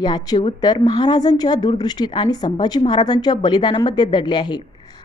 याचे उत्तर महाराजांच्या दूरदृष्टीत आणि संभाजी महाराजांच्या बलिदानामध्ये दडले आहे.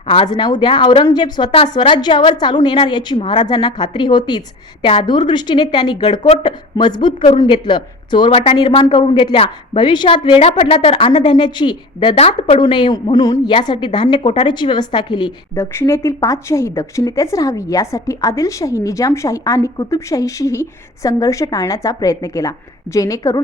आज ना उद्या औरंगजेब स्वतः स्वराज्यावर चालून येणार याची महाराजांना खात्री होतीच. त्या दूरदृष्टीने त्यांनी गडकोट मजबूत करून घेतलं. चोरवाटा निर्माण करून घेतल्या. भविष्यात वेढा पडला तर अन्नधान्याची ददात पडू नये म्हणून यासाठी धान्य कोठारीची व्यवस्था केली. दक्षिणेतील पाचशाही दक्षिणेतच राहावी यासाठी आदिलशाही निजामशाही आणि कुतुबशाहीशीही संघर्ष टाळण्याचा प्रयत्न केला. जेणेकरून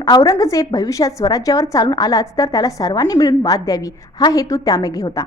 औरंगजेब भविष्यात स्वराज्यावर चालून आलाच तर त्याला सर्वांनी मिळून मात द्यावी. हा हेतू त्यामागे होता.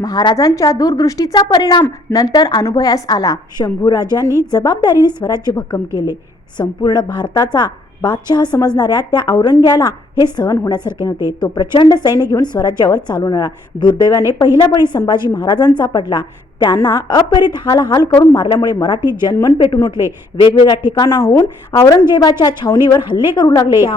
महाराजांच्या दूरदृष्टीचा परिणाम नंतर अनुभयास आला. शंभूराजांनी जबाबदारीने स्वराज्य भक्कम केले. संपूर्ण भारताचा बादशहा समजणाऱ्या त्या औरंग्याला हे सहन होण्यासारखे नव्हते. तो प्रचंड सैन्य घेऊन स्वराज्यावर चालून आला. दुर्दैवाने पहिला बळी संभाजी महाराजांचा पडला. त्यांना अपरित हाल करून मारल्यामुळे मराठी जनमन पेटून उठले. वेगवेगळ्या ठिकाणाहून औरंगजेबाच्या छावणीवर हल्ले करू लागले. त्या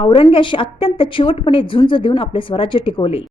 औरंग्याशी अत्यंत चिवटपणे झुंज देऊन आपले स्वराज्य टिकवले.